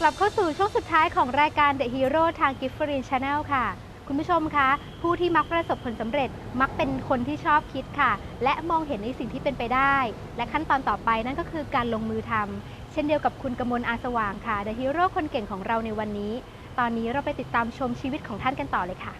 กลับเข้าสู่ช่วงสุดท้ายของรายการ The Hero ทาง Gift Green Channel ค่ะ คุณผู้ชมคะ ผู้ที่มักประสบผลสำเร็จมักเป็นคนที่ชอบคิดค่ะ และมองเห็นในสิ่งที่เป็นไปได้ และขั้นตอนต่อไปนั่นก็คือการลงมือทำเช่นเดียวกับคุณกมลอาสว่างค่ะ The Hero คนเก่งของเราในวันนี้ ตอนนี้เราไปติดตามชมชีวิตของท่านกันต่อเลยค่ะ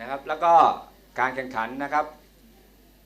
นะครับแล้วก็การแข่งขันนะครับ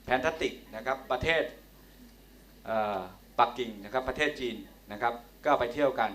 แพนทัติกนะครับประเทศเอ่อปักกิ่งนะครับประเทศจีนนะครับก็ไปเที่ยวกัน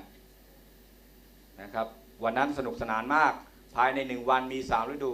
นะครับ วันนั้นสนุกสนานมาก ภายในหนึ่งวันมี3ฤดู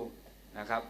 นะครับ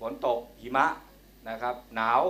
ฝนตกหิมะนะครับ หนาว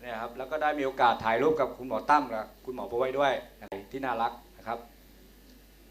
เนี่ยครับแล้วก็ได้มีโอกาสถ่ายรูปกับคุณหมอตั้มกับคุณหมอปวยด้วยที่น่ารักนะครับ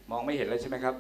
มองไม่เห็นเลยใช่ไหมครับ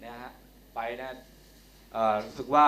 เนี่ยฮะไปนะรู้สึกว่า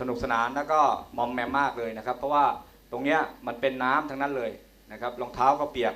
สนุกสนานแล้วก็มอมแมมมากเลยนะครับ เพราะว่าตรงเนี้ยมันเป็นน้ำทั้งนั้นเลยนะครับรองเท้าก็เปียก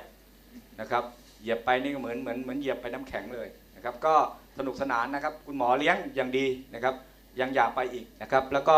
นะครับ เหยียบไปนี่ก็เหมือนเหมือนเหมือนเหยียบไปน้ำแข็งเลยนะครับก็สนุกสนานนะครับคุณหมอเลี้ยงอย่างดีนะครับยังอยากไปอีกนะครับแล้วก็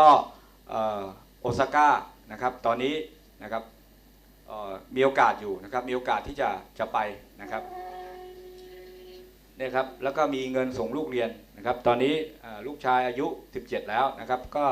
โอซาก้านะครับตอนนี้นะครับมีโอกาสอยู่นะครับมีโอกาสที่จะจะไปนะครับนี่ครับแล้วก็มีเงินส่งลูกเรียนนะครับตอนนี้ลูกชายอายุ 17 แล้วนะครับก็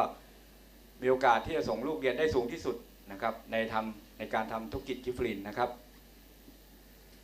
มีโอกาสที่จะส่งลูกเรียนได้สูงที่สุดนะครับในทำในการทำธุรกิจกิฟฟลินนะครับ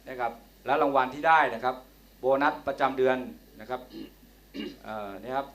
นะครับ และรางวัลที่ได้นะครับ โบนัสประจำเดือนนะครับเอ่อนี่ครับ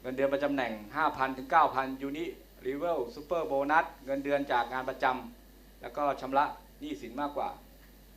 เงินเดือนประจำแหน่ง 5,000ถึง9,000ยูนิรีเวลซูเปอร์โบนัสเงินเดือนจากงานประจำแล้วก็ชำระหนี้สินมากกว่า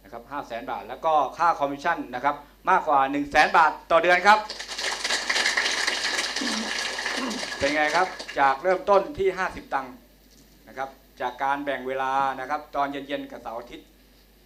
นะครับ5 0 0แสนบาท แล้วก็ค่าคอมมิชชั่นนะครับมากกว่า 1 0 0 0 0แสนบาทต่อเดือนครับ เป็นไงครับจากเริ่มต้นที่ 50 ตังค์นะครับจากการแบ่งเวลานะครับตอนเย็นๆกับเสาร์อาทิตย์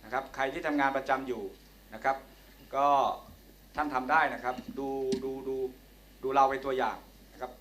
นะครับใครที่ทำงานประจำอยู่นะครับ ก็ท่านทำได้นะครับ ดูดูดูดูเราเป็นตัวอย่างนะครับ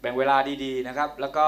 แบ่งเวลาดีๆนะครับ แล้วก็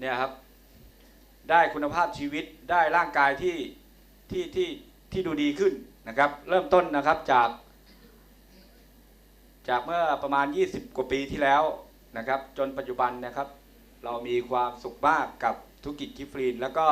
เนี่ยครับได้คุณภาพชีวิตได้ร่างกายที่ที่ที่ที่ดูดีขึ้นนะครับ เริ่มต้นนะครับจาก จากเมื่อประมาณ 20 กว่าปีที่แล้วนะครับ จนปัจจุบันนะครับ เรามีความสุขมากกับธุรกิจกิฟฟรีนแล้วก็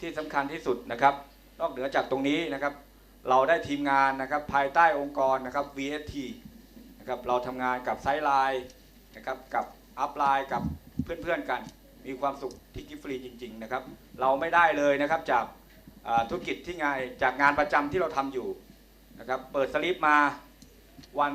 ที่สำคัญที่สุดนะครับ นอกเหนือจากตรงนี้นะครับ เราได้ทีมงานนะครับภายใต้องค์กรนะครับ VST นะครับเราทำงานกับไซไลน์นะครับกับอัพไลน์กับเพื่อนๆกัน มีความสุขที่กิฟฟรีจริง ๆนะครับ เราไม่ได้เลยนะครับจากธุรกิจที่งานจากงานประจำที่เราทำอยู่นะครับเปิดสลิปมาวัน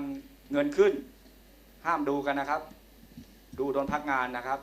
เงินขึ้น ห้ามดูกันนะครับ ดูโดนพักงานนะครับ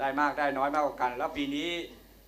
ได้มากได้น้อยมากกว่ากัน แล้วปีนี้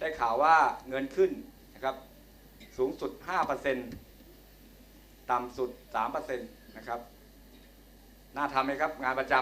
ได้ข่าวว่าเงินขึ้นนะครับสูงสุด 5%ต่ำสุด 3%นะครับน่าทำไหมครับ งานประจ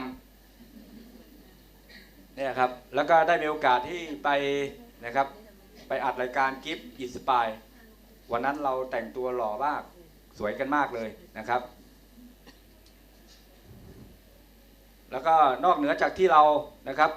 ำเนี่ยครับแล้วก็ได้มีโอกาสที่ไปนะครับไปอัดรายการกิฟต์อินสปายวันนั้นเราแต่งตัวหล่อมากสวยกันมากเลยนะครับ แล้วก็นอกเหนือจากที่เรานะครับ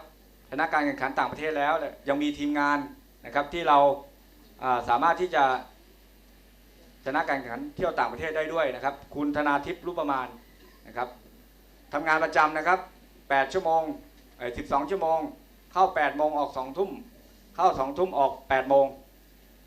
ชนะการแข่งขันต่างประเทศแล้ว ยังมีทีมงาน นะครับที่เราาสามารถที่จะชนะการแข่งขันเที่ยวต่างประเทศได้ด้วยนะครับ คุณธนาทิพย์รูปประมาณนะครับทำงานประจำนะครับ 8 ชั่วโมงเอ่อ12 ชั่วโมง เข้า 8 โมงออก 2 ทุ่ม เข้าสองทุ่มออก8ปดโมง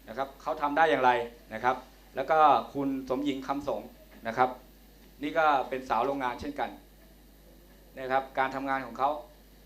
นะครับเขาทำได้อย่างไรนะครับ แล้วก็คุณสมหญิงคำสงนะครับ นี่ก็เป็นสาวโรงงานเช่นกันนะครับ การทำงานของเขา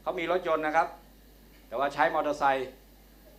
เขามีรถยนต์นะครับ แต่ว่าใช้มอเตอร์ไซค์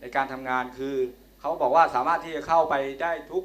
ในการทำงานคือเขาบอกว่าสามารถที่จะเข้าไปได้ทุก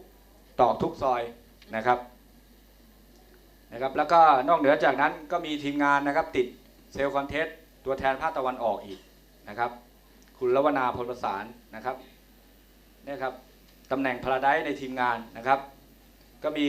ตอกทุกซอยนะครับนะครับ แล้วก็นอกเหนือจากนั้นก็มีทีมงานนะครับ ติดเซลล์คอนเทสต์ตัวแทนภาคตะวันออกอีกนะครับ คุณลวนาพลประสานนะครับนี่ครับตำแหน่งพาราไดในทีมงานนะครับ ก็มี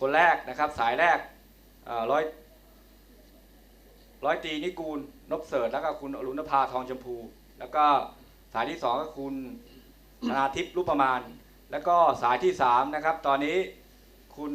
คนแรกนะครับ สายแรกร้อยร้อยตีนิกูลนบเสิร์ตแล้วก็คุณอรุณภาทองชมพู แล้วก็ สายที่สองก็คุณธนาทิพย์รูปประมาณ แล้วก็สายที่สามนะครับ ตอนนี้คุณ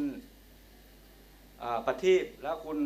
ประทีปแล้วคุณ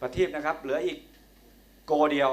ประทีปนะครับ เหลืออีกโกเดียว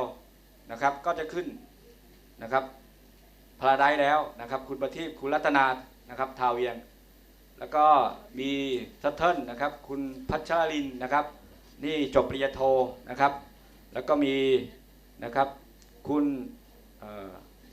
นะครับ ก็จะขึ้นนะครับพาราไดแล้วนะครับ คุณประทีปคุณรัตนานะครับทาวเวียง แล้วก็มีซัตเทิลนะครับ คุณพัชรลินนะครับ นี่จบปริญญาโทนะครับ แล้วก็มีนะครับ คุณ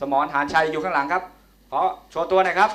สมรหานชัยอยู่ข้างหลังครับ ขอโชว์ตัวหน่อยครับ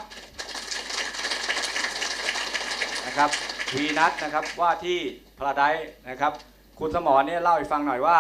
นะครับวีนัทนะครับว่าที่พาราไดนะครับ คุณสมรเนี่ยเล่าให้ฟังหน่อยว่า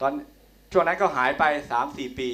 ตอนช่วงนั้นก็หายไป 3-4 ปี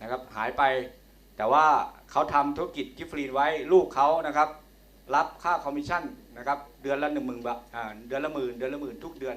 นะครับหายไป แต่ว่าเขาทำธุรกิจกิฟรีนไว้ลูกเขานะครับ รับค่าคอมมิชชั่นนะครับเดือนละหนึ่งหมื่นบาทเดือนละหมื่นเดือนละหมื่นทุกเดือน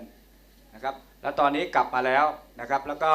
นะครับ แล้วตอนนี้กลับมาแล้วนะครับ แล้วก็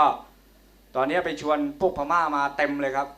ตอนนี้ไปชวนพวกพม่ามาเต็มเลยครับ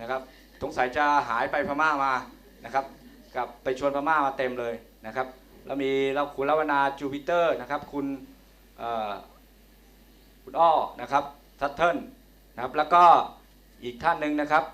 นะครับสงสัยจะหายไปพม่ามานะครับกับไปชวนพม่ามาเต็มเลยนะครับแล้วมีเราคุณลวนาจูปิเตอร์นะครับคุณคุณอ้อนะครับซัตเทิลนะครับแล้วก็อีกท่านหนึ่งนะครับ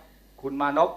คุณมานพ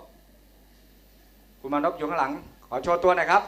คุณมานพอยู่ข้างหลัง ขอโชว์ตัวหน่อยครับ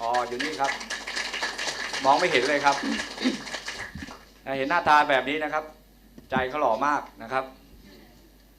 อ๋ออยู่นี่ครับ มองไม่เห็นเลยครับ เห็นหน้าตาแบบนี้นะครับ ใจเขาหล่อมากนะครับ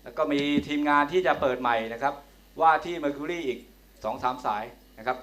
แล้วก็มีทีมงานที่จะเปิดใหม่นะครับ ว่าที่ Mercury อีกสองสามสายนะครับ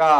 ก็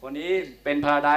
คนนี้เป็นพาราได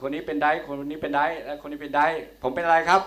คนนี้เป็นไดคนนี้เป็นไดและคนนี้เป็นไดผมเป็นอะไรครับ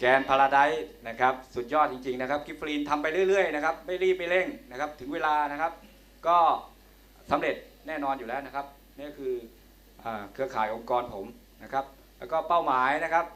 แกนพาราไดนะครับ สุดยอดจริง ๆ นะครับ กิฟฟรีนทำไปเรื่อย ๆ นะครับ ไม่รีบไม่เร่งนะครับ ถึงเวลานะครับ ก็สำเร็จแน่นอนอยู่แล้วนะครับ นี่คือเครือข่ายองค์กรผมนะครับ แล้วก็เป้าหมายนะครับ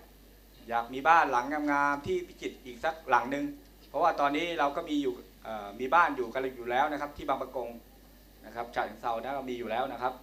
อยากมีบ้านหลังงามๆที่พิจิตรอีกสักหลังหนึ่งเพราะว่าตอนนี้เราก็มีอยู่มีบ้านอยู่กันอยู่แล้วนะครับ ที่บางประกงนะครับฉะเชิงเซานะก็มีอยู่แล้วนะครับ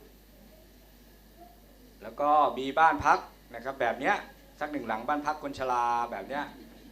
แล้วก็มีบ้านพักนะครับ แบบเนี้ยสักหนึ่งหลังบ้านพักคนชราแบบเนี้ย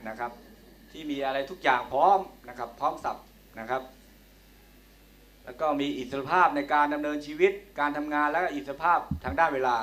นะครับ ที่มีอะไรทุกอย่างพร้อมนะครับ พร้อมสับนะครับ แล้วก็มีอิสรภาพในการดำเนินชีวิตการทำงานและก็อิสรภาพทางด้านเวลา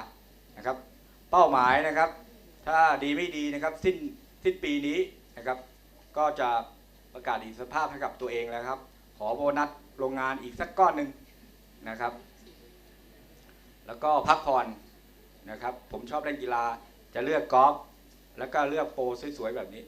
นะครับ เป้าหมายนะครับ ถ้าดีไม่ดีนะครับสิ้นสิ้นปีนี้นะครับ ก็จะประกาศอิสรภาพให้กับตัวเองแล้วครับ ขอโบนัสโรงงานอีกสักก้อนหนึ่งนะครับ แล้วก็พักผ่อนนะครับ ผมชอบเล่นกีฬาจะเลือกกอล์ฟแล้วก็เลือกโปรสวยๆแบบนี้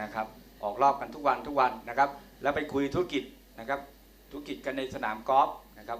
นะครับ ออกรอบกันทุกวันทุกวันนะครับ แล้วไปคุยธุรกิจนะครับ ธุรกิจกันในสนามกอล์ฟนะครับ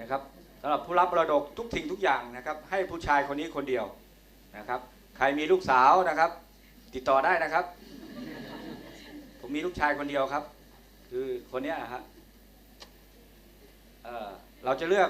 นะครับ สำหรับผู้รับมรดกทุกสิ่งทุกอย่างนะครับ ให้ผู้ชายคนนี้คนเดียวนะครับ ใครมีลูกสาวนะครับ ติดต่อได้นะครับ ผมมีลูกชายคนเดียวครับ คือคนนี้ฮะเเราจะเลือก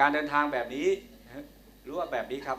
การเดินทางแบบนี้หรือว่าแบบนี้ครับ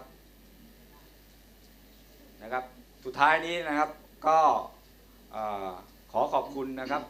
นะครับ สุดท้ายนี้นะครับก็ขอขอบคุณนะครับ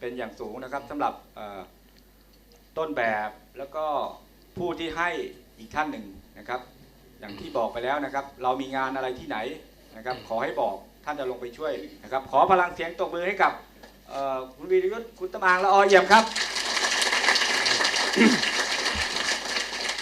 เป็นอย่างสูงนะครับสำหรับต้นแบบแล้วก็ ผู้ที่ให้อีกท่านหนึ่งนะครับ อย่างที่บอกไปแล้วนะครับ เรามีงานอะไรที่ไหนนะครับ ขอให้บอกท่านจะลงไปช่วยนะครับ ขอพลังเสียงตบมือให้กับเอ่อคุณวีรยุทธ์คุณตะมางและออเยี่ยมครับ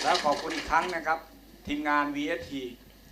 แล้วขอบคุณอีกครั้งนะครับ ทีมงาน VST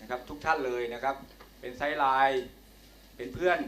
นะครับทุกท่านเลยนะครับ เป็นไซด์ไลน์เป็นเพื่อน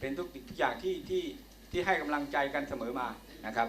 เป็นทุกทุกอย่างที่ที่ที่ให้กำลังใจกันเสมอมานะครับ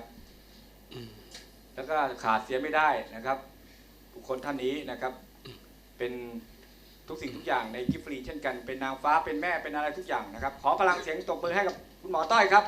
แล้วก็ขาดเสียไม่ได้นะครับ บุคคลท่านนี้นะครับ เป็นทุกสิ่งทุกอย่างในกิฟฟรีเช่นกัน เป็นนางฟ้าเป็นแม่เป็นอะไรทุกอย่างนะครับ ขอพลังเสียงตบมือให้กับคุณหมอต้อยครับ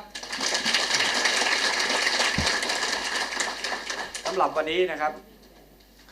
สำหรับวันนี้นะครับ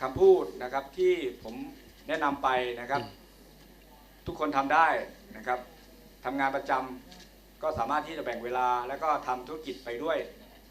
คำพูดนะครับที่ผมแนะนำไปนะครับ ทุกคนทำได้นะครับทำงานประจำก็สามารถที่จะแบ่งเวลา แล้วก็ทำธุรกิจไปด้วย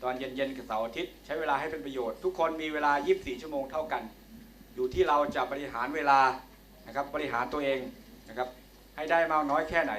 ตอนเย็นๆกับเสาร์อาทิตย์ ใช้เวลาให้เป็นประโยชน์ ทุกคนมีเวลา 24 ชั่วโมงเท่ากัน อยู่ที่เราจะบริหารเวลานะครับบริหารตัวเองนะครับให้ได้มากน้อยแค่ไหน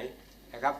นะครับ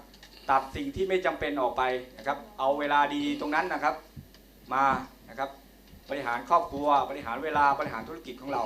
ตัดสิ่งที่ไม่จำเป็นออกไปนะครับ เอาเวลาดีๆตรงนั้นนะครับ มานะครับบริหารครอบครัว บริหารเวลาบริหารธุรกิจของเรา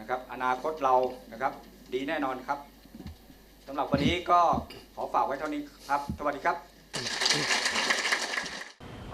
นะครับ อนาคตเรานะครับ ดีแน่นอนครับสำหรับวันนี้ก็ขอฝากไว้เท่านี้ครับ สวัสดีครับ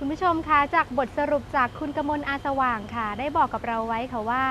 คุณผู้ชมคะจากบทสรุปจากคุณกมลอาสว่างค่ะ ได้บอกกับเราไว้ค่ะว่า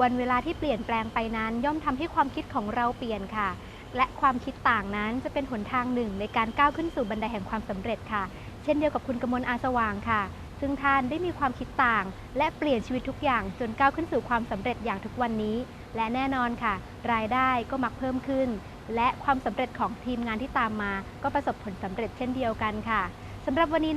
วันเวลาที่เปลี่ยนแปลงไปนั้น ย่อมทำให้ความคิดของเราเปลี่ยนค่ะ และความคิดต่างนั้นจะเป็นหนทางหนึ่งในการก้าวขึ้นสู่บันไดแห่งความสำเร็จค่ะ เช่นเดียวกับคุณกมลอาสว่างค่ะ ซึ่งท่านได้มีความคิดต่าง และเปลี่ยนชีวิตทุกอย่างจนก้าวขึ้นสู่ความสำเร็จอย่างทุกวันนี้ และแน่นอนค่ะ รายได้ก็มักเพิ่มขึ้น และความสำเร็จของทีมงานที่ตามมา ก็ประสบผลสำเร็จเช่นเดียวกันค่ะ สำหรับวันนี้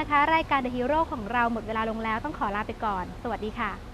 นะคะ รายการ The Hero ของเราหมดเวลาลงแล้วต้องขอลาไปก่อน สวัสดีค่ะ